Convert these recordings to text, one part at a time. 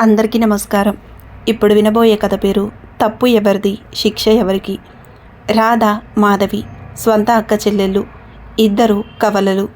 అందరికీ నమస్కారం. ఇప్పుడు వినబోయే కథ పేరు తప్పు ఎవరిది శిక్ష ఎవరికి? రాధ మాధవి స్వంత అక్క చెల్లెళ్ళు ఇద్దరు కవలలు.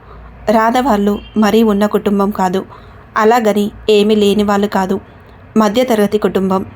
రాధ వాళ్ళు మరీ ఉన్న కుటుంబం కాదు. అలాగని ఏమీ లేని వాళ్ళు కాదు. మధ్యతరగతి కుటుంబం.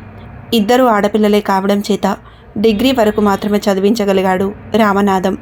ఇద్దరు ఆడపిల్లలే కావడం చేత డిగ్రీ వరకు మాత్రమే చదివించగలిగాడు రామనాథం.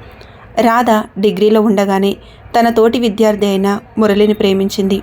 రాధ డిగ్రీలో ఉండగానే తన తోటి విద్యార్థి అయిన మురళిని ప్రేమించింది.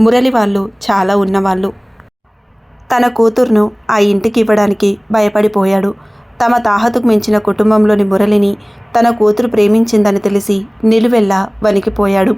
మురళి వాళ్ళు చాలా ఉన్నవాళ్ళు. తన కూతుర్ను ఆ ఇంటికి ఇవ్వడానికి భయపడిపోయాడు. తమ తాహతుకు మించిన కుటుంబంలోని మురళిని తన కూతురు ప్రేమించిందని తెలిసి నిలువెల్లా వణికిపోయాడు.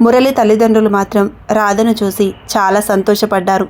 మురళి తల్లిదండ్రులు మాత్రం రాధను చూసి చాలా సంతోషపడ్డారు.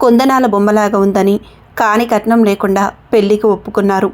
కుందనాల బొమ్మలాగా ఉందని కాని కట్నం లేకుండా పెళ్ళికి ఒప్పుకున్నారు.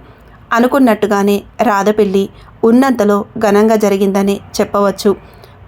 అనుకున్నట్టుగానే రాధ పెళ్ళి ఉన్నంతలో ఘనంగా జరిగిందని చెప్పవచ్చు.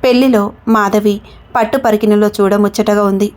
పెళ్ళిలో మాధవి పట్టు పరికిణలో చూడముచ్చటగా ఉంది.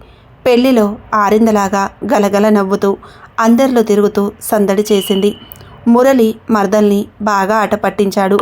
పెళ్ళిలో ఆరిందలాగా గలగల నవ్వుతూ అందరిలో తిరుగుతూ సందడి చేసింది. మురళి మర్దల్ని బాగా ఆట పట్టించాడు.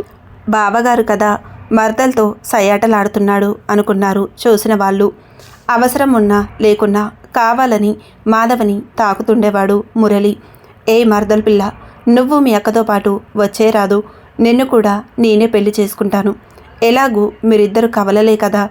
బావగారు కదా మర్దల్తో సయ్యాటలాడుతున్నాడు అనుకున్నారు చూసిన వాళ్ళు. అవసరం ఉన్నా లేకున్నా కావాలని మాధవని తాకుతుండేవాడు మురళి. ఏ మర్దల్ పిల్ల నువ్వు మీ అక్కతో పాటు వచ్చే రాదు. నిన్ను కూడా నేనే పెళ్ళి చేసుకుంటాను. ఎలాగూ మీరిద్దరు కవలలే కదా.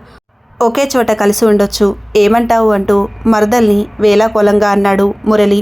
ఒకే చోట కలిసి ఉండొచ్చు. ఏమంటావు అంటూ మరదల్ని వేలాకోలంగా అన్నాడు మురళి.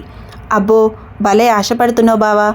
అబ్బో భలే ఆశపడుతున్నావు బావా.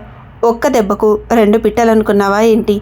ఒక్క దెబ్బకు రెండు పిట్టలనుకున్నావా ఏంటి?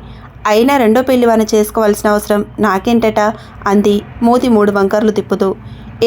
అయినా రెండో పెళ్ళివాని చేసుకోవాల్సిన అవసరం నాకేంటట? అంది మూతి మూడు వంకర్లు తిప్పుతూ.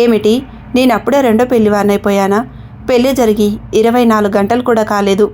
ఏమిటి? నేనప్పుడే రెండో పెళ్ళివానైపోయానా పెళ్ళి జరిగి ఇరవై నాలుగు గంటలు కూడా కాలేదు.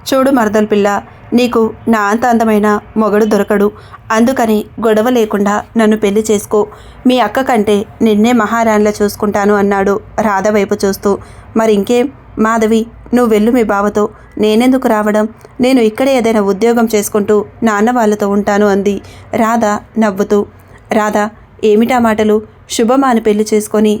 చూడు మరదల పిల్ల నీకు నా అంత అందమైన మొగడు దొరకడు. అందుకని గొడవ లేకుండా నన్ను పెళ్ళి చేసుకో. మీ అక్క కంటే నిన్నే మహారాణిలా చూసుకుంటాను అన్నాడు రాధ వైపు చూస్తూ. మరి ఇంకేం మాధవి నువ్వు వెళ్ళు మీ బావతో. నేనెందుకు రావడం? నేను ఇక్కడే ఏదైనా ఉద్యోగం చేసుకుంటూ నాన్న వాళ్ళతో ఉంటాను అంది రాధ నవ్వుతూ. రాధా ఏమిటా మాటలు? శుభమాని పెళ్ళి చేసుకొని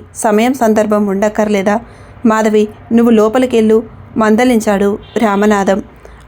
సమయం సందర్భం ఉండక్కర్లేదా? మాధవి నువ్వు లోపలికెళ్ళు మందలించాడు రామనాథం.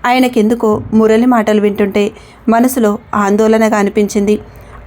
ఆయనకెందుకో మురళి మాటలు వింటుంటే మనసులో ఆందోళనగా అనిపించింది.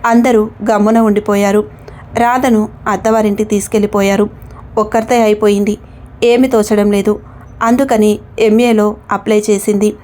అందరూ గమ్మున ఉండిపోయారు. రాధను అత్తవారింటికి తీసుకెళ్ళిపోయారు. ఒక్కరితే అయిపోయింది. ఏమి తోచడం లేదు. అందుకని ఎంఏలో అప్లై చేసింది.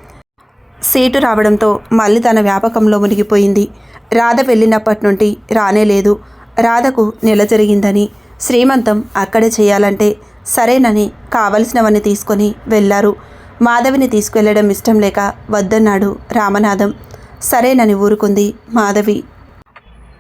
సీటు రావడంతో మళ్ళీ తన వ్యాపకంలో మునిగిపోయింది. రాధ వెళ్ళినప్పటి నుండి రానే లేదు. రాధకు నెల జరిగిందని శ్రీమంతం అక్కడే చేయాలంటే సరేనని కావలసినవన్నీ తీసుకొని వెళ్ళారు. మాధవిని తీసుకువెళ్ళడం ఇష్టం లేక వద్దన్నాడు రామనాథం. సరేనని ఊరుకుంది మాధవి.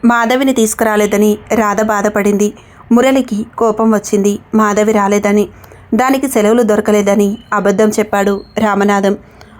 మాధవిని తీసుకురాలేదని రాధ బాధపడింది. మురళికి కోపం వచ్చింది. మాధవి రాలేదని దానికి సెలవులు దొరకలేదని అబద్ధం చెప్పాడు రామనాథం.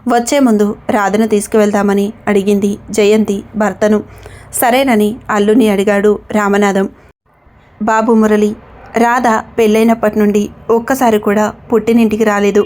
వచ్చే ముందు రాధను తీసుకువెళ్దామని అడిగింది జయంతి భర్తను. సరేనని అల్లుని అడిగాడు రామనాథం. బాబు మురళి రాధ పెళ్ళైనప్పటి నుండి ఒక్కసారి కూడా పుట్టినింటికి రాలేదు.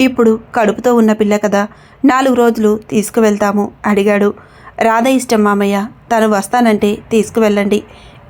ఇప్పుడు కడుపుతో ఉన్న పిల్ల కదా నాలుగు రోజులు తీసుకువెళ్తాము అడిగాడు. రాధ ఇష్టం మామయ్య తను వస్తానంటే తీసుకువెళ్ళండి.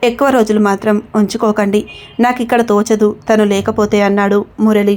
ఎక్కువ రోజులు మాత్రం ఉంచుకోకండి. నాకు ఇక్కడ తోచదు తను లేకపోతే అన్నాడు మురళి.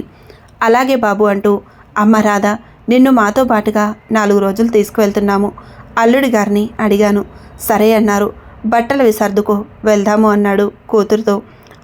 అలాగే బాబు అంటూ అమ్మ రాధ నిన్ను మాతో పాటుగా నాలుగు రోజులు తీసుకువెళ్తున్నాము. అల్లుడి గారిని అడిగాను. సరే అన్నారు. బట్టలు విసర్దుకో వెళ్దాము అన్నాడు కూతురుతో.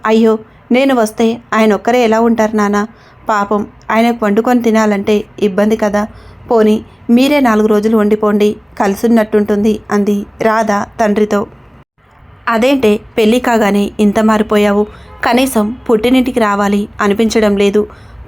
అయ్యో నేను వస్తే ఆయన ఒక్కరే ఎలా ఉంటారు నాన్న? పాపం. ఆయనకు వండుకొని తినాలంటే ఇబ్బంది కదా. పోని మీరే నాలుగు రోజులు వండిపోండి కలిసిన్నట్టుంటుంది అంది రాధ తండ్రితో. అదేంటే పెళ్ళి కాగానే ఇంత మారిపోయావు? కనీసం పుట్టినింటికి రావాలి అనిపించడం లేదు.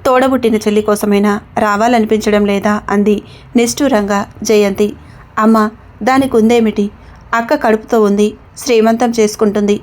తోడబుట్టిన చెల్లి కోసమైనా రావాలనిపించడం లేదా అంది నిష్ఠూరంగా జయంతి. అమ్మ దానికి ఉందేమిటి అక్క కడుపుతో ఉంది శ్రీమంతం చేసుకుంటుంది.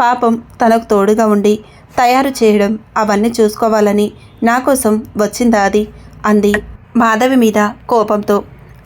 పాపం తనకు తోడుగా ఉండి తయారు చేయడం అవన్నీ చూసుకోవాలని నా కోసం వచ్చిందా అది? అంది మాధవి మీద కోపంతో.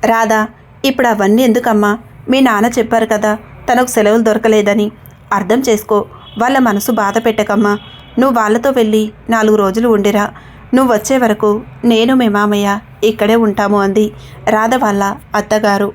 రాధా ఇప్పుడు అవన్నీ ఎందుకమ్మా? మీ నాన్న చెప్పారు కదా తనకు సెలవులు దొరకలేదని. అర్థం చేసుకో వాళ్ళ మనసు బాధ పెట్టకమ్మా. నువ్వు వాళ్ళతో వెళ్ళి నాలుగు రోజులు ఉండిరా. నువ్వు వచ్చే వరకు నేను మీ మామయ్య ఇక్కడే ఉంటాము అంది రాధ వాళ్ళ అత్తగారు.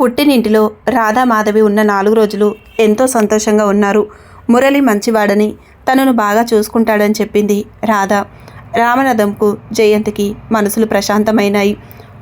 పుట్టినింటిలో రాధా మాధవి ఉన్న నాలుగు రోజులు ఎంతో సంతోషంగా ఉన్నారు. మురళి మంచివాడని తనను బాగా చూసుకుంటాడని చెప్పింది రాధ. రామనాథంకు జయంతికి మనసులు ప్రశాంతమైనాయి.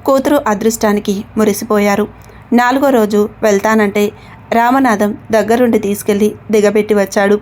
కూతురు అదృష్టానికి మురిసిపోయారు. నాలుగో రోజు వెళ్తానంటే రామనాథం దగ్గరుండి తీసుకెళ్ళి దిగబెట్టి వచ్చాడు.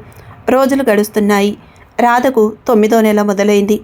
రోజులు గడుస్తున్నాయి. రాధకు తొమ్మిదో నెల మొదలైంది.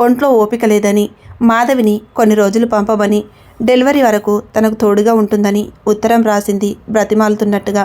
ఒంట్లో ఓపిక లేదని మాధవిని కొన్ని రోజులు పంపమని డెలివరీ వరకు తనకు తోడుగా ఉంటుందని ఉత్తరం రాసింది బ్రతిమాలుతున్నట్టుగా.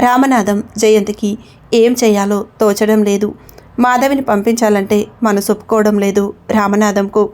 రామనాథం జయంతికి ఏం చేయాలో తోచడం లేదు. మాధవిని పంపించాలంటే మనసు ఒప్పుకోవడం లేదు రామనాథంకు.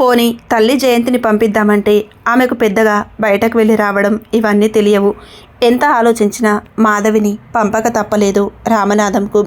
పోని తల్లి జయంతిని పంపిద్దామంటే ఆమెకు పెద్దగా బయటకు వెళ్ళి రావడం ఇవన్నీ తెలియవు. ఎంత ఆలోచించినా మాధవిని పంపక తప్పలేదు రామనాథంకు.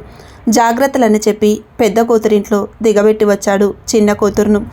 జాగ్రత్తలని చెప్పి పెద్ద కూతురింట్లో దిగబెట్టి వచ్చాడు చిన్న కూతురును.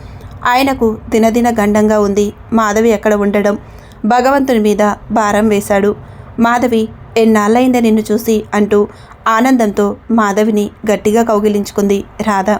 ఆయనకు దినదిన గండంగా ఉంది మాధవి ఎక్కడ ఉండడం. భగవంతుని మీద భారం వేశాడు. మాధవి ఎన్నాళ్ళైందే నిన్ను చూసి అంటూ ఆనందంతో మాధవిని గట్టిగా కౌగిలించుకుంది రాధ.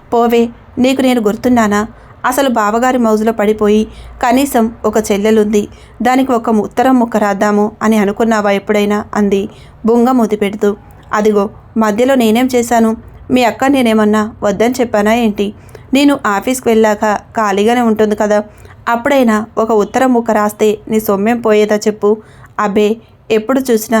పోవే నీకు నేను గుర్తున్నానా? అసలు బావగారి మౌజులో పడిపోయి కనీసం ఒక చెల్లెలుంది. దానికి ఒక ఉత్తరం ముక్క రాద్దాము అని అనుకున్నావా ఎప్పుడైనా? అంది బుంగ మూతి పెడుతూ. అదిగో మధ్యలో నేనేం చేశాను? మీ అక్క నేనేమన్నా వద్దని చెప్పానా ఏంటి? నేను ఆఫీస్కి వెళ్ళాక ఖాళీగానే ఉంటుంది కదా. అప్పుడైనా ఒక ఉత్తరం ముక్క రాస్తే నీ సొమ్మేం పోయేదా చెప్పు. అబ్బే ఎప్పుడు చూసినా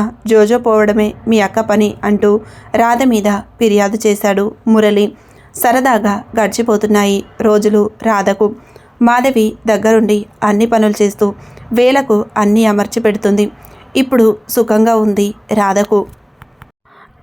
జోజో పోవడమే మీ అక్క పని అంటూ రాధ మీద ఫిర్యాదు చేశాడు మురళి. సరదాగా గడిచిపోతున్నాయి రోజులు రాధకు. మాధవి దగ్గరుండి అన్ని పనులు చేస్తూ వేలకు అన్నీ అమర్చి పెడుతుంది. ఇప్పుడు సుఖంగా ఉంది రాధకు.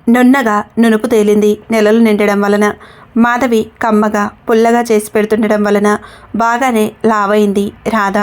నున్నగా నునుపు తేలింది నెలలు నిండడం వలన. మాధవి కమ్మగా పుల్లగా చేసి పెడుతుండడం వలన బాగానే లావైంది రాధ.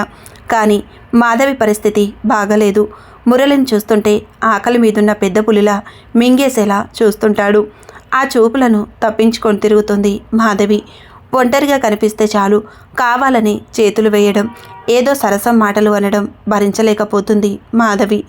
కానీ మాధవి పరిస్థితి బాగలేదు. మురళిని చూస్తుంటే ఆకలి మీదున్న పెద్ద పులిలా మింగేసేలా చూస్తుంటాడు. ఆ చూపులను తప్పించుకొని తిరుగుతుంది మాధవి. ఒంటరిగా కనిపిస్తే చాలు కావాలని చేతులు వేయడం ఏదో సరసం మాటలు అనడం భరించలేకపోతుంది మాధవి.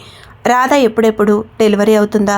రాధ ఎప్పుడెప్పుడు డెలివరీ అవుతుందా?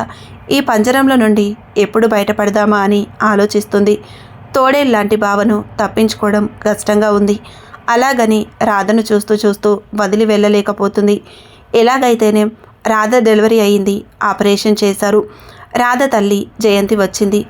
ఈ పంజరంలో నుండి ఎప్పుడు బయటపడదామా అని ఆలోచిస్తుంది. తోడేల్లాంటి భావను తప్పించుకోవడం కష్టంగా ఉంది. అలాగని రాధను చూస్తూ చూస్తూ వదిలి వెళ్ళలేకపోతుంది. ఎలాగైతేనే రాధ డెలివరీ అయ్యింది ఆపరేషన్ చేశారు. రాధ తల్లి జయంతి వచ్చింది.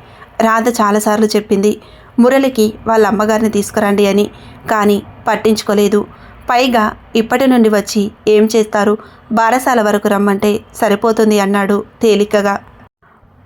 రాధ చాలాసార్లు చెప్పింది మురళికి వాళ్ళ అమ్మగారిని తీసుకురండి అని కానీ పట్టించుకోలేదు. పైగా ఇప్పటి నుండి వచ్చి ఏం చేస్తారు? బారసాల వరకు రమ్మంటే సరిపోతుంది అన్నాడు తేలికగా.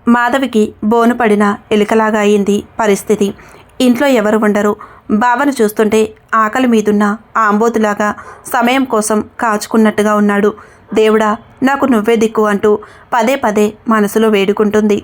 మాధవికి బోను పడిన ఎలుకలాగా అయింది పరిస్థితి. ఇంట్లో ఎవరు ఉండరు. బావను చూస్తుంటే ఆకలి మీదున్న ఆంబోతులాగా సమయం కోసం కాచుకున్నట్టుగా ఉన్నాడు. దేవుడా నాకు నువ్వే దిక్కు అంటూ పదే పదే మనసులో వేడుకుంటుంది.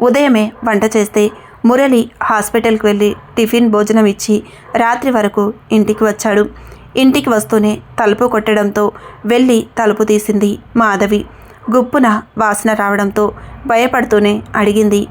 ఉదయమే వంట చేస్తే మురళి హాస్పిటల్కి వెళ్ళి టిఫిన్ భోజనం ఇచ్చి రాత్రి వరకు ఇంటికి వచ్చాడు. ఇంటికి వస్తూనే తలుపు కొట్టడంతో వెళ్ళి తలుపు తీసింది మాధవి. గుప్పున వాసన రావడంతో భయపడుతూనే అడిగింది.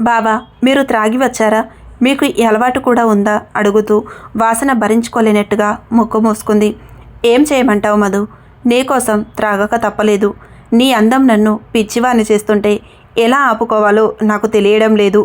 బాబా మీరు త్రాగి వచ్చారా? మీకు ఈ అలవాటు కూడా ఉందా? అడుగుతూ వాసన భరించుకోలేనట్టుగా ముక్కు మూసుకుంది. ఏం చేయమంటావు మధు? నీకోసం త్రాగక తప్పలేదు. నీ అందం నన్ను పిచ్చివాణి చేస్తుంటే ఎలా ఆపుకోవాలో నాకు తెలియడం లేదు.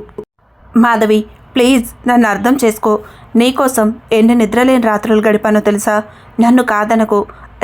మాధవి ప్లీజ్ నన్ను అర్థం చేసుకో. నీకోసం ఎన్ని నిద్రలేని రాత్రులు గడిపానో తెలుసా? నన్ను కాదనకు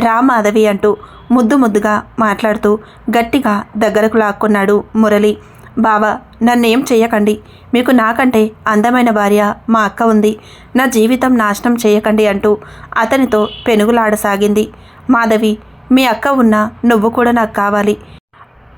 రా మాధవి అంటూ ముద్దు ముద్దుగా మాట్లాడుతూ గట్టిగా దగ్గరకు లాక్కున్నాడు మురళి. బావా నన్నేం చేయకండి మీకు నాకంటే అందమైన భార్య మా అక్క ఉంది. నా జీవితం నాశనం చేయకండి అంటూ అతనితో పెనుగులాడసాగింది. మాధవి మీ అక్క ఉన్నా నువ్వు కూడా నాకు కావాలి.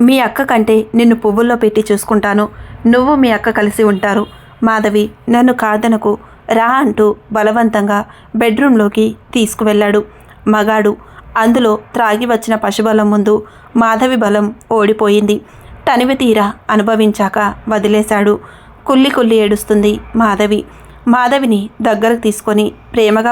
మీ అక్క కంటే నిన్ను పువ్వుల్లో పెట్టి చూసుకుంటాను. నువ్వు మీ అక్క కలిసి ఉంటారు. మాధవి నన్ను కాదనకు రా అంటూ బలవంతంగా బెడ్రూంలోకి తీసుకువెళ్ళాడు. మగాడు. అందులో త్రాగి వచ్చిన పశుబలం ముందు మాధవి బలం ఓడిపోయింది. తనివి తీరా అనుభవించాక వదిలేశాడు. కుల్లి కుల్లి ఏడుస్తుంది మాధవి. మాధవిని దగ్గరకు తీసుకొని ప్రేమగా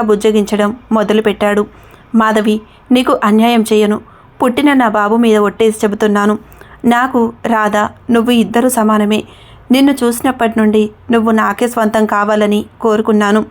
బుజ్జగించడం మొదలుపెట్టాడు. మాధవి నీకు అన్యాయం చేయను. పుట్టిన నా బాబు మీద ఒట్టేసి చెబుతున్నాను. నాకు రాధా నువ్వు ఇద్దరు సమానమే. నిన్ను చూసినప్పటి నుండి నువ్వు నాకే స్వంతం కావాలని కోరుకున్నాను.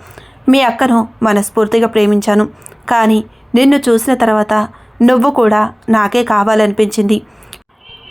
మీ అక్కను మనస్ఫూర్తిగా ప్రేమించాను. కానీ నిన్ను చూసిన తర్వాత నువ్వు కూడా నాకే కావాలనిపించింది.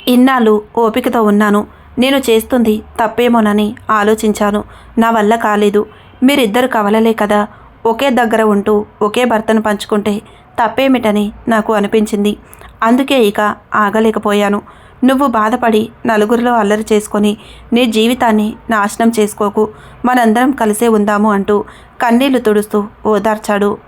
ఇన్నాళ్ళు ఓపికతో ఉన్నాను. నేను చేస్తుంది తప్పేమోనని ఆలోచించాను. నా వల్ల కాలేదు. మీరిద్దరు కవలలే కదా. ఒకే దగ్గర ఉంటూ ఒకే భర్తను పంచుకుంటే తప్పేమిటని నాకు అనిపించింది. అందుకే ఇక ఆగలేకపోయాను. నువ్వు బాధపడి నలుగురిలో అల్లరి చేసుకొని నీ జీవితాన్ని నాశనం చేసుకోకు. మనందరం కలిసే ఉందాము అంటూ కన్నీళ్ళు తుడుస్తూ ఓదార్చాడు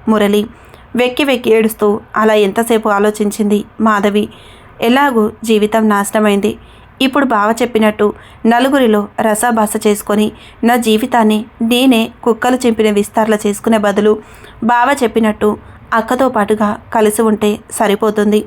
మురళి. వెక్కి వెక్కి ఏడుస్తూ అలా ఎంతసేపు ఆలోచించింది మాధవి. ఎలాగూ జీవితం నాశనమైంది. ఇప్పుడు బావ చెప్పినట్టు నలుగురిలో రసాభాస చేసుకొని నా జీవితాన్ని నేనే కుక్కలు చింపిన విస్తారణ చేసుకునే బదులు బావ చెప్పినట్టు అక్కతో పాటుగా కలిసి ఉంటే సరిపోతుంది.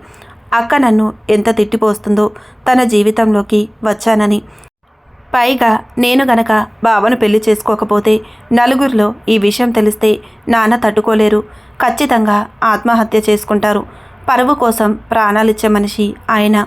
అక్క నన్ను ఎంత తిట్టిపోస్తుందో తన జీవితంలోకి వచ్చానని. పైగా నేను గనక బావను పెళ్ళి చేసుకోకపోతే నలుగురిలో ఈ విషయం తెలిస్తే నాన్న తట్టుకోలేరు. ఖచ్చితంగా ఆత్మహత్య చేసుకుంటారు. పరువు కోసం ప్రాణాలిచ్చే మనిషి ఆయన.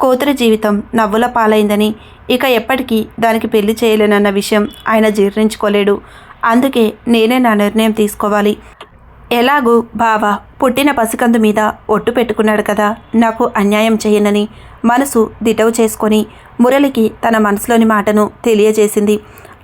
కూతురి జీవితం నవ్వుల పాలైందని ఇక ఎప్పటికీ దానికి పెళ్ళి చేయలేనన్న విషయం ఆయన జీర్ణించుకోలేడు. అందుకే నేనే నా నిర్ణయం తీసుకోవాలి. ఎలాగూ బావ పుట్టిన పసికందు మీద ఒట్టు పెట్టుకున్నాడు కదా నాకు అన్యాయం చేయనని మనసు దిటవు చేసుకొని మురళికి తన మనసులోని మాటను తెలియజేసింది.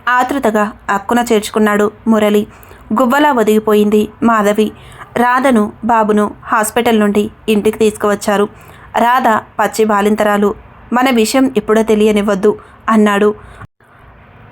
ఆతృతగా అక్కున చేర్చుకున్నాడు మురళి. గువ్వలా ఒదిగిపోయింది మాధవి. రాధను బాబును హాస్పిటల్ నుండి ఇంటికి తీసుకువచ్చారు. రాధ పచ్చి బాలింతరాలు. మన విషయం ఇప్పుడో తెలియనివ్వద్దు అన్నాడు.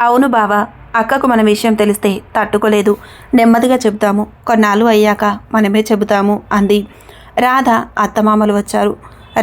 అవును బావా అక్కకు మన విషయం తెలిస్తే తట్టుకోలేదు. నెమ్మదిగా చెబుతాము. కొన్నాళ్ళు అయ్యాక మనమే చెబుతాము అంది. రాధ అత్తమామలు వచ్చారు.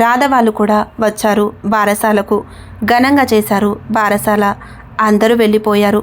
రాధ వాళ్ళు కూడా వచ్చారు బారసాలకు. ఘనంగా చేశారు బారసాల. అందరూ వెళ్ళిపోయారు.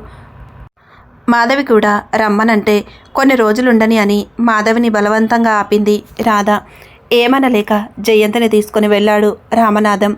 మాధవి కూడా రమ్మనంటే కొన్ని రోజులుండని అని మాధవిని బలవంతంగా ఆపింది రాధ. ఏమనలేక జయంతిని తీసుకుని వెళ్ళాడు రామనాథం.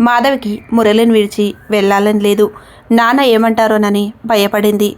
మాధవికి మురళిని విడిచి వెళ్ళాలని లేదు. నాన్న ఏమంటారోనని భయపడింది.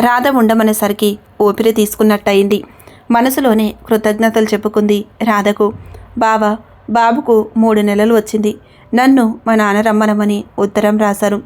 రాధ ఉండమనేసరికి ఊపిరి తీసుకున్నట్టయింది. మనసులోనే కృతజ్ఞతలు చెప్పుకుంది రాధకు. బావ బాబుకు మూడు నెలలు వచ్చింది. నన్ను మా నాన్న రమ్మనమని ఉత్తరం రాశారు.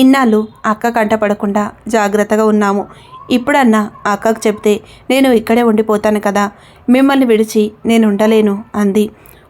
ఇన్నాళ్ళు అక్క కంట పడకుండా జాగ్రత్తగా ఉన్నాము. ఇప్పుడన్నా అక్కకు చెప్తే నేను ఇక్కడే ఉండిపోతాను కదా మిమ్మల్ని విడిచి నేను ఉండలేను అంది.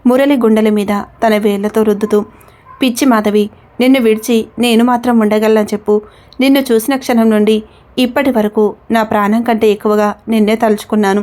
మురళి గుండెల మీద తన వేళ్ళతో రుద్దుతూ పిచ్చి మాధవి నిన్ను విడిచి నేను మాత్రం ఉండగలను చెప్పు. నిన్ను చూసిన క్షణం నుండి ఇప్పటి వరకు నా ప్రాణం కంటే ఎక్కువగా నిన్నే తలుచుకున్నాను.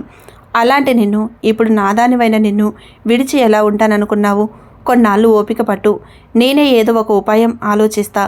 అలాంటి నిన్ను ఇప్పుడు నాదానివైన నిన్ను విడిచి ఎలా ఉంటాననుకున్నావు? కొన్నాళ్ళు ఓపిక పట్టు. నేనే ఏదో ఒక ఉపాయం ఆలోచిస్తా.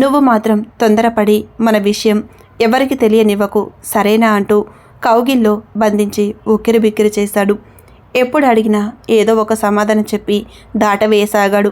నువ్వు మాత్రం తొందరపడి మన విషయం ఎవరికి తెలియనివ్వకు సరేనా అంటూ కౌగిల్లో బంధించి ఉక్కిరి బిక్కిరి చేశాడు ఎప్పుడు అడిగినా ఏదో ఒక సమాధానం చెప్పి దాటవేయసాగాడు.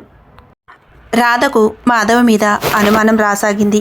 రాధకు మాధవ మీద అనుమానం రాసాగింది.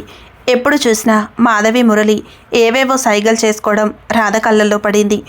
ఎప్పుడు చూసినా మాధవి మురళి ఏవేవో సైగలు చేసుకోవడం రాధ కళ్ళల్లో పడింది.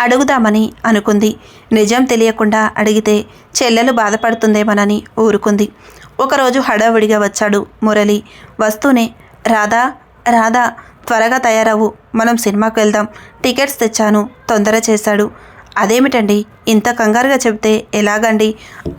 అడుగుదామని అనుకుంది. నిజం తెలియకుండా అడిగితే చెల్లెలు బాధపడుతుందేమోనని ఊరుకుంది. ఒకరోజు హడావుడిగా వచ్చాడు మురళి. వస్తూనే రాధా రాధా త్వరగా తయారవు. మనం సినిమాకు వెళ్దాం. టికెట్స్ తెచ్చాను. తొందర చేశాడు. అదేమిటండి? ఇంత కంగారుగా చెబితే ఎలాగండి?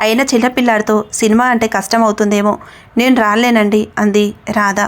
అయిన చిన్నపిల్లాడితో సినిమా అంటే కష్టం అవుతుందేమో నేను రాలేనండి అంది రాధ.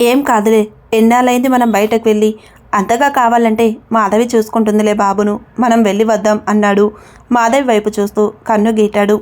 ఏం కాదులే. ఎన్నాళ్ళైంది మనం బయటకు వెళ్ళి? అంతగా కావాలంటే మాధవి చూసుకుంటుందిలే బాబును. మనం వెళ్ళి వద్దాం అన్నాడు. మాధవి వైపు చూస్తూ కన్ను గీటాడు.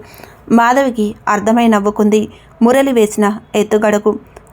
మాధవికి అర్థమై నవ్వుకుంది. మురళి వేసిన ఎత్తుగడకు.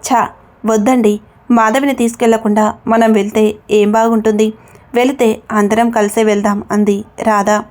ఛా వద్దండి. మాధవిని తీసుకెళ్ళకుండా మనం వెళ్తే ఏం బాగుంటుంది? వెళితే అందరం కలిసే వెళ్దాం అంది రాధా.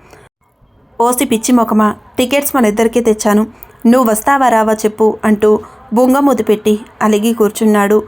ఓసి పిచ్చి మొకమా టికెట్స్ మన ఇద్దరికీ తెచ్చాను. నువ్వు వస్తావా రావా చెప్పు అంటూ బుంగ ముదిపెట్టి అలిగి కూర్చున్నాడు.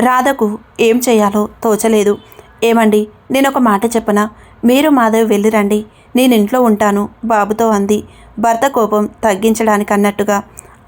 రాధకు ఏం చేయాలో తోచలేదు. ఏమండి? నేను ఒక మాట చెప్పనా? మీరు మాధవి వెళ్ళిరండి నేను ఇంట్లో ఉంటాను బాబుతో అంది. భర్త కోపం తగ్గించడానికి అన్నట్టుగా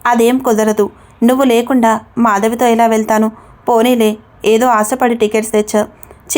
అదేం కుదరదు. నువ్వు లేకుండా మాధవితో ఎలా వెళ్తాను? పోనీలే ఏదో ఆశపడి టికెట్స్ తెచ్చా.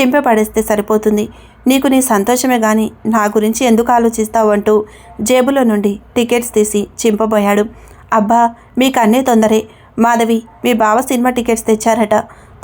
చింప పడేస్తే సరిపోతుంది. నీకు నీ సంతోషమే గాని నా గురించి ఎందుకు ఆలోచిస్తావు అంటూ జేబులో నుండి టికెట్స్ తీసి చింపబోయాడు. అబ్బా మీకు అన్నీ తొందరే. మాధవి మీ బావ సినిమా టికెట్స్ తెచ్చారట.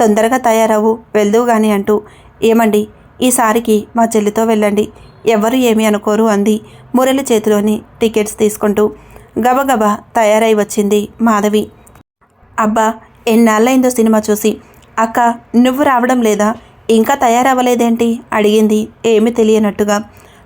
తొందరగా తయారవు వెళ్దువు గాని అంటూ ఏమండి? ఈసారికి మా చెల్లితో వెళ్ళండి. ఎవరు ఏమి అనుకోరు అంది మురళి చేతిలోని టికెట్స్ తీసుకుంటూ. గబగబా తయారై వచ్చింది మాధవి. అబ్బా ఎన్నాళ్ళైందో సినిమా చూసి. అక్క నువ్వు రావడం లేదా? ఇంకా తయారవ్వలేదేంటి? అడిగింది ఏమి తెలియనట్టుగా.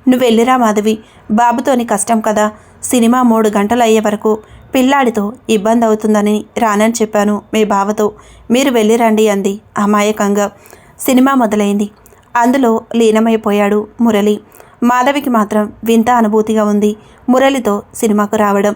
నువ్వు వెళ్ళిరా మాధవి. బాబుతోని కష్టం కదా. సినిమా మూడు గంటలు అయ్యే వరకు పిల్లాడితో ఇబ్బంది అవుతుందని రానని చెప్పాను మీ బావతో. మీరు వెళ్ళిరండి అంది అమాయకంగా. సినిమా మొదలైంది. అందులో లీనమైపోయాడు మురళి. మాధవికి మాత్రం వింత అనుభూతిగా ఉంది మురళితో సినిమాకు రావడం.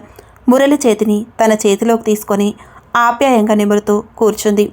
మురళి చేతిని తన చేతిలోకి తీసుకొని ఆప్యాయంగా నిమురుతూ కూర్చుంది.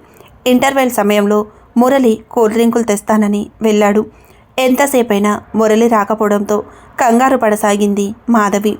ఇంటర్వెల్ సమయంలో మురళి కూల్ డ్రింకులు తెస్తానని వెళ్ళాడు. ఎంతసేపైనా మురళి రాకపోవడంతో కంగారు పడసాగింది మాధవి.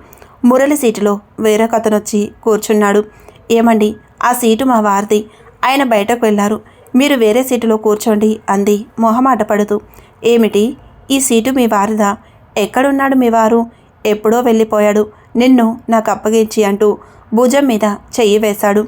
మురళి సీటులో వేరొకతనొచ్చి కూర్చున్నాడు. ఏమండి ఆ సీటు మా వారిది. ఆయన బయటకు వెళ్ళారు. మీరు వేరే సీటులో కూర్చోండి అంది. మొహమాట పడుతూ. ఏమిటి? ఈ సీటు మీ వారిదా? ఎక్కడున్నాడు మీ వారు? ఎప్పుడో వెళ్ళిపోయాడు. నిన్ను నాకు అప్పగించి అంటూ భుజం మీద చెయ్యి వేశాడు.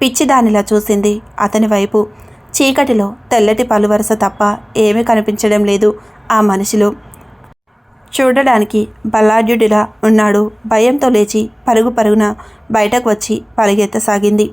పిచ్చిదానిలా చూసింది అతని వైపు. చీకటిలో తెల్లటి పలువరస తప్ప ఏమీ కనిపించడం లేదు ఆ మనిషిలో. చూడడానికి బలాఢ్యుడిలా ఉన్నాడు. భయంతో లేచి పరుగు పరుగున బయటకు వచ్చి పరిగెత్తసాగింది.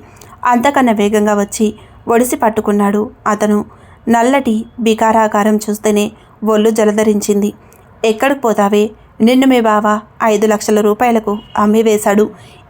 అంతకన్నా వేగంగా వచ్చి ఒడిసి పట్టుకున్నాడు. అతను నల్లటి బికారాకారం చూస్తేనే ఒళ్ళు జలధరించింది. ఎక్కడికి పోతావే? నిన్ను మీ బావ ఐదు లక్షల రూపాయలకు అమ్మివేశాడు.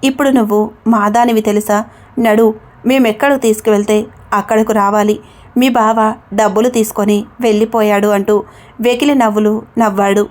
ఇప్పుడు నువ్వు మాదానివి తెలుసా? నడు మేమెక్కడికి తీసుకువెళ్తే అక్కడకు రావాలి. మీ బావ డబ్బులు తీసుకొని వెళ్ళిపోయాడు అంటూ వెకిలి నవ్వులు నవ్వాడు.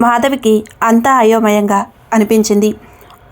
మాధవికి అంతా అయోమయంగా అనిపించింది.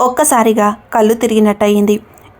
ఒక్కసారిగా కళ్ళు తిరిగినట్టయింది.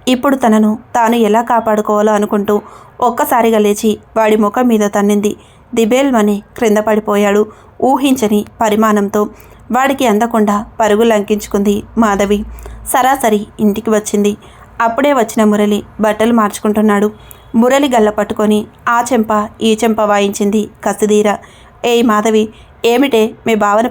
ఇప్పుడు తనను తాను ఎలా కాపాడుకోవాలో అనుకుంటూ ఒక్కసారిగా లేచి వాడి ముఖం మీద తన్నింది. దిబేల్మని క్రింద పడిపోయాడు. ఊహించని పరిమాణంతో వాడికి అందకుండా పరుగు లంకించుకుంది మాధవి. సరాసరి ఇంటికి వచ్చింది. అప్పుడే వచ్చిన మురళి బట్టలు మార్చుకుంటున్నాడు. మురళి గల్ల పట్టుకొని ఆ చెంప ఈ చెంప వాయించింది కసిదీర. ఏ మాధవి ఏమిటే మీ బావను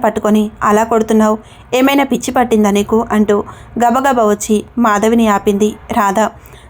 పట్టుకొని అలా కొడుతున్నావు? ఏమైనా పిచ్చి పట్టిందా నీకు? అంటూ గబగబ వచ్చి మాధవిని ఆపింది రాధ.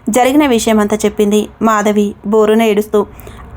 జరిగిన విషయమంతా చెప్పింది మాధవి బోరున ఏడుస్తూ.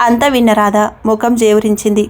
అంతా విన్న రాధ ముఖం జేవురించింది.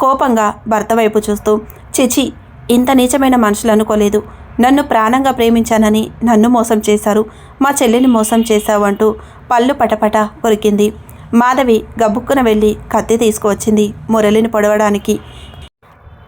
కోపంగా భర్త వైపు చూస్తూ చిచి ఇంత నీచమైన మనుషులు అనుకోలేదు. నన్ను ప్రాణంగా ప్రేమించానని నన్ను మోసం చేశారు. మా చెల్లిని మోసం చేశావు అంటూ పళ్ళు పటపట కొరికింది మాధవి గబుక్కున వెళ్ళి కత్తి తీసుకువచ్చింది మురళిని పొడవడానికి.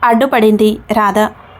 అడ్డుపడింది. రాధ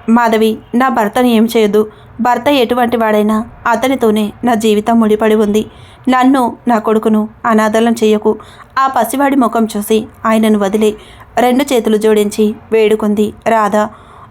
మాధవి నా భర్తను ఏం చేయదు భర్త ఎటువంటి వాడైనా అతనితోనే నా జీవితం ముడిపడి ఉంది. నన్ను నా కొడుకును అనాథలం చేయకు. ఆ పసివాడి ముఖం చూసి ఆయనను వదిలే రెండు చేతులు జోడించి వేడుకుంది రాధ.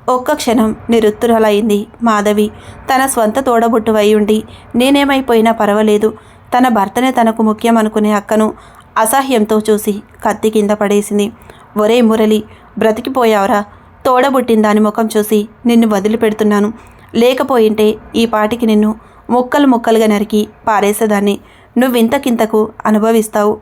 ఒక్క క్షణం నిరుత్తురలైంది మాధవి. తన స్వంత తోడబుట్టువై ఉండి నేనేమైపోయినా పర్వాలేదు. తన భర్తనే తనకు ముఖ్యం అనుకునే అక్కను అసహ్యంతో చూసి కత్తి కింద పడేసింది. ఒరే మురళి బ్రతికిపోయావరా. తోడబుట్టిన దాని ముఖం చూసి నిన్ను వదిలిపెడుతున్నాను. లేకపోయింటే ఈ పాటికి నిన్ను ముక్కలు ముక్కలుగా నరికి పారేసేదాన్ని. నువ్వింతకింతకు అనుభవిస్తావు.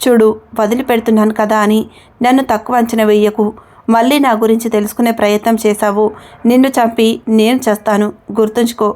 చూడు వదిలిపెడుతున్నాను కదా అని నన్ను తక్కువ అంచనా వెయ్యకు మళ్ళీ నా గురించి తెలుసుకునే ప్రయత్నం చేశావు. నిన్ను చంపి నేను చేస్తాను. గుర్తుంచుకో.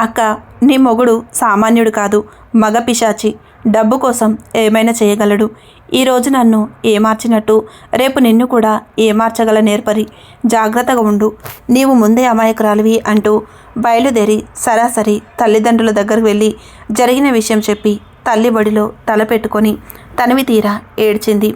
అక్క నీ మొగుడు సామాన్యుడు కాదు మగ పిశాచి డబ్బు కోసం ఏమైనా చేయగలడు. ఈరోజు నన్ను ఏమార్చినట్టు రేపు నిన్ను కూడా ఏమార్చగల నేర్పరి. జాగ్రత్తగా ఉండు. నీవు ముందే అమాయకురాలివి అంటూ బయలుదేరి సరాసరి తల్లిదండ్రుల దగ్గరకు వెళ్ళి జరిగిన విషయం చెప్పి తల్లి బడిలో తలపెట్టుకొని తనవి తనివి తీరా ఏడ్చింది.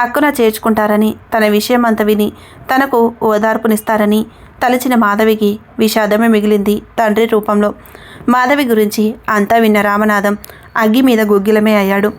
అక్కున చేర్చుకుంటారని తన విషయం అంత విని తనకు ఓదార్పునిస్తారని తలచిన మాధవికి విషాదమే మిగిలింది తండ్రి రూపంలో. మాధవి గురించి అంతా విన్న రామనాథం అగ్గి మీద గుగ్గిలమే అయ్యాడు.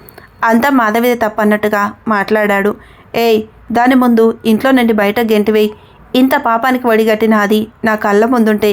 అంతా మాధవిది తప్పన్నట్టుగా మాట్లాడాడు. ఏయ్ దాని ముందు ఇంట్లో నుండి బయట గెంటివేయి. ఇంత పాపానికి వడిగట్టిన అది నా కళ్ళ ముందుంటే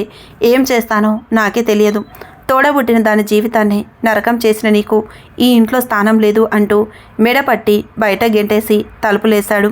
ఏం చేస్తానో నాకే తెలియదు. తోడబుట్టిన దాని జీవితాన్ని నరకం చేసిన నీకు ఈ ఇంట్లో స్థానం లేదు అంటూ మెడపట్టి బయట గెంటేసి తలుపులేశాడు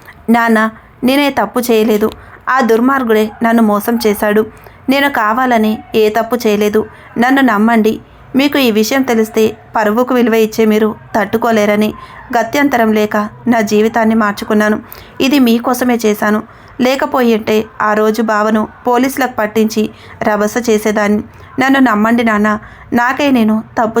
నాన్న నేనే తప్పు చేయలేదు. ఆ దుర్మార్గుడే నన్ను మోసం చేశాడు. నేను కావాలని ఏ తప్పు చేయలేదు. నన్ను నమ్మండి. మీకు ఈ విషయం తెలిస్తే పరువుకు విలువ ఇచ్చే మీరు తట్టుకోలేరని గత్యంతరం లేక నా జీవితాన్ని మార్చుకున్నాను. ఇది మీకోసమే చేశాను. లేకపోయింటే ఆ రోజు బావను పోలీసులకు పట్టించి రభస చేసేదాన్ని. నన్ను నమ్మండి నాన్న. నాకే నేను తప్పు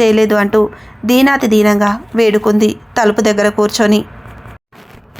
చేయలేదు అంటూ దీనాతి దీనంగా వేడుకుంది తలుపు దగ్గర కూర్చొని.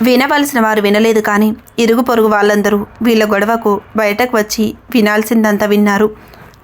వినవలసిన వారు వినలేదు కానీ ఇరుగు పొరుగు వాళ్ళందరూ వీళ్ళ గొడవకు బయటకు వచ్చి వినాల్సిందంతా విన్నారు.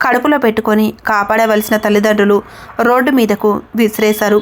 కడుపులో పెట్టుకొని కాపాడవలసిన తల్లిదండ్రులు రోడ్డు మీదకు విసిరేశారు.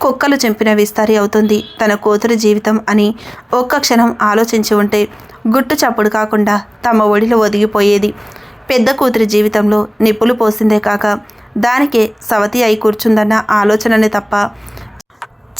కుక్కలు చంపిన విస్తారి అవుతుంది తన కూతురి జీవితం అని ఒక్క క్షణం ఆలోచించి ఉంటే గుట్టు చప్పుడు కాకుండా తమ ఒడిలో ఒదిగిపోయేది. పెద్ద కూతురి జీవితంలో నిప్పులు పోసిందే కాక దానికే సవతి అయి కూర్చుందన్న ఆలోచననే తప్ప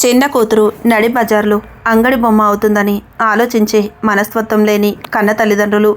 చిన్న కూతురు నడి బజార్లో అంగడి బొమ్మ అవుతుందని ఆలోచించే మనస్తత్వం లేని కన్న తల్లిదండ్రులు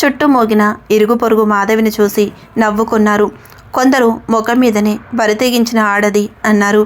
చుట్టూ మోగిన ఇరుగు పొరుగు మాధవిని చూసి నవ్వుకున్నారు. కొందరు ముఖం మీదనే బరితెగించిన ఆడది అన్నారు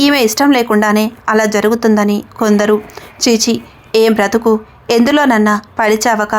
ఈమె ఇష్టం లేకుండానే అలా జరుగుతుందని కొందరు. చీచి ఏం బ్రతుకు? ఎందులోనన్నా పడిచావక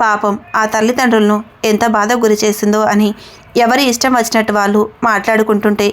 పాపం ఆ తల్లిదండ్రులను ఎంత బాధ గురి చేసిందో అని ఎవరి ఇష్టం వచ్చినట్టు వాళ్ళు మాట్లాడుకుంటుంటే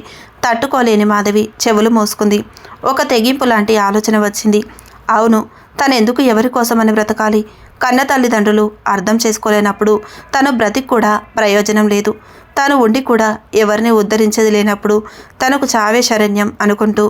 తట్టుకోలేని మాధవి చెవులు మోసుకుంది. ఒక తెగింపు లాంటి ఆలోచన వచ్చింది. అవును తనెందుకు ఎవరి కోసమని బ్రతకాలి? కన్న తల్లిదండ్రులు అర్థం చేసుకోలేనప్పుడు తను బ్రతికి కూడా ప్రయోజనం లేదు. తాను ఉండి కూడా ఎవరిని ఉద్ధరించేది లేనప్పుడు తనకు చావే శరణ్యం అనుకుంటూ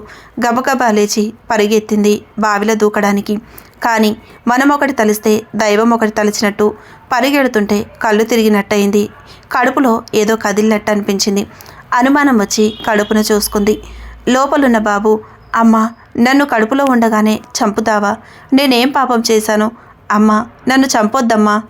గబగబా లేచి పరిగెత్తింది బావిలో దూకడానికి. కానీ మనం ఒకటి తలిస్తే దైవం ఒకటి తలిచినట్టు పరిగెడుతుంటే కళ్ళు తిరిగినట్టయింది. కడుపులో ఏదో కదిలినట్టు అనిపించింది. అనుమానం వచ్చి కడుపును చూసుకుంది. లోపలున్న బాబు అమ్మా నన్ను కడుపులో ఉండగానే చంపుతావా? నేనేం పాపం చేశాను? అమ్మా నన్ను చంపొద్దమ్మా.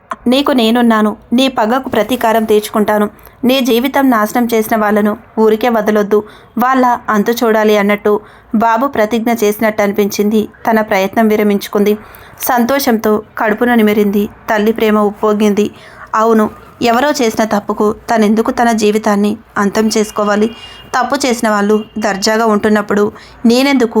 నీకు నేనున్నాను. నీ పగకు ప్రతీకారం తీర్చుకుంటాను. నీ జీవితం నాశనం చేసిన వాళ్ళను ఊరికే వదలొద్దు. వాళ్ళ అంతు చూడాలి అన్నట్టు బాబు ప్రతిజ్ఞ చేసినట్టు అనిపించింది. తన ప్రయత్నం విరమించుకుంది. సంతోషంతో కడుపును నిమిరింది. తల్లి ప్రేమ ఉప్పొంగింది. అవును ఎవరో చేసిన తప్పుకు తనెందుకు తన జీవితాన్ని అంతం చేసుకోవాలి? తప్పు చేసిన వాళ్ళు దర్జాగా ఉంటున్నప్పుడు నేనెందుకు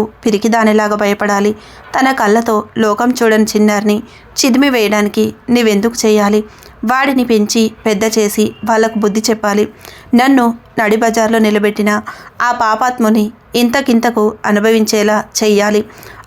పిరికిదానిలాగా భయపడాలి? తన కళ్ళతో లోకం చూడని చిన్నారిని చిదిమి వేయడానికి నీవెందుకు చేయాలి? వాడిని పెంచి పెద్ద చేసి వాళ్ళకు బుద్ధి చెప్పాలి. నన్ను నడిబజార్లో నిలబెట్టిన ఆ పాపాత్ముని ఇంతకింతకు అనుభవించేలా చెయ్యాలి.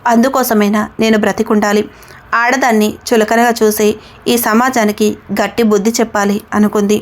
అందుకోసమైనా నేను బ్రతికుండాలి. ఆడదాన్ని చులకనగా చూసి ఈ సమాజానికి గట్టి బుద్ధి చెప్పాలి అనుకుంది.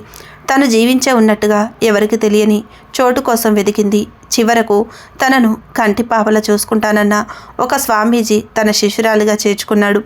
తను జీవించే ఉన్నట్టుగా ఎవరికి తెలియని చోటు కోసం వెతికింది. చివరకు తనను కంటిపాపలా చూసుకుంటానన్న ఒక స్వామీజీ తన శిష్యురాలిగా చేర్చుకున్నాడు.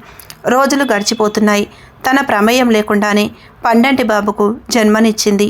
రోజులు గడిచిపోతున్నాయి. తన ప్రమేయం లేకుండానే పండంటి బాబుకు జన్మనిచ్చింది.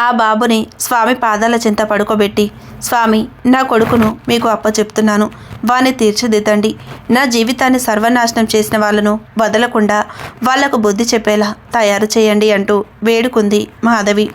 ఆ బాబుని స్వామి పాదాల చింత పడుకోబెట్టి స్వామి నా కొడుకును మీకు అప్పచెప్తున్నాను. వాని తీర్చిదిద్దండి. నా జీవితాన్ని సర్వనాశనం చేసిన వాళ్ళను వదలకుండా వాళ్ళకు బుద్ధి చెప్పేలా తయారు చేయండి అంటూ వేడుకుంది మాధవి.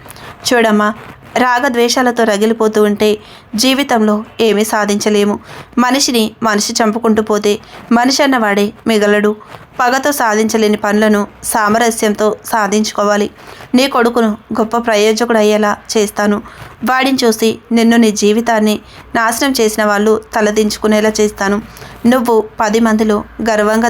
చూడమ్మా రాగద్వేషాలతో రగిలిపోతూ ఉంటే జీవితంలో ఏమీ సాధించలేము. మనిషిని మనిషి చంపుకుంటూ పోతే మనిషి అన్నవాడే మిగలడు. పగతో సాధించలేని పనులను సామరస్యంతో సాధించుకోవాలి. నీ కొడుకును గొప్ప ప్రయోజకుడు అయ్యేలా చేస్తాను. వాడిని చూసి నిన్ను నీ జీవితాన్ని నాశనం చేసిన వాళ్ళు తలదించుకునేలా చేస్తాను. నువ్వు పది మందిలో గర్వంగా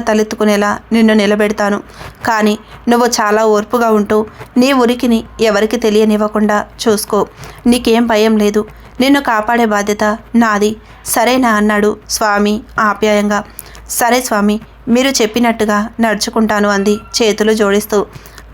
తలెత్తుకునేలా నిన్ను నిలబెడతాను. కానీ నువ్వు చాలా ఓర్పుగా ఉంటూ నీ ఉరికిని ఎవరికి తెలియనివ్వకుండా చూసుకో. నీకేం భయం లేదు. నిన్ను కాపాడే బాధ్యత నాది. సరేనా? అన్నాడు స్వామి ఆప్యాయంగా. సరే స్వామి మీరు చెప్పినట్టుగా నడుచుకుంటాను అంది చేతులు జోడిస్తూ.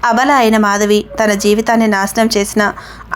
అబల అయిన మాధవి తన జీవితాన్ని నాశనం చేసిన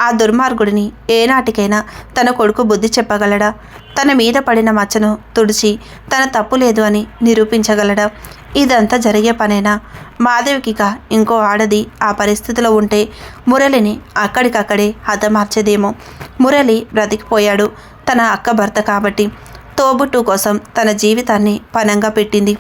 ఆ దుర్మార్గుడిని ఏనాటికైనా తన కొడుకు బుద్ధి చెప్పగలడా? తన మీద పడిన మచ్చను తుడిచి తన తప్పు లేదు అని నిరూపించగలడా? ఇదంతా జరిగే పనేనా? మాధవికిక ఇంకో ఆడది ఆ పరిస్థితిలో ఉంటే మురళిని అక్కడికక్కడే హతమార్చేదేమో. మురళి బ్రతికిపోయాడు తన అక్క భర్త కాబట్టి. తోబుట్టు కోసం తన జీవితాన్ని పనంగా పెట్టింది.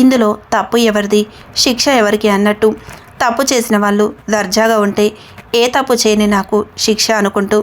ఇందులో తప్పు ఎవరిది? శిక్ష ఎవరికి అన్నట్టు. తప్పు చేసిన వాళ్ళు దర్జాగా ఉంటే ఏ తప్పు చేయని నాకు శిక్ష అనుకుంటూ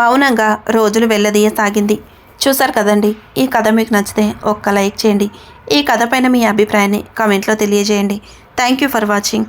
మౌనంగా రోజులు వెళ్ళదీయసాగింది చూసారు కదండి ఈ కథ మీకు నచ్చితే ఒక్క లైక్ చేయండి. ఈ కథ పైన మీ అభిప్రాయాన్ని కామెంట్లో తెలియజేయండి. Thank you for watching.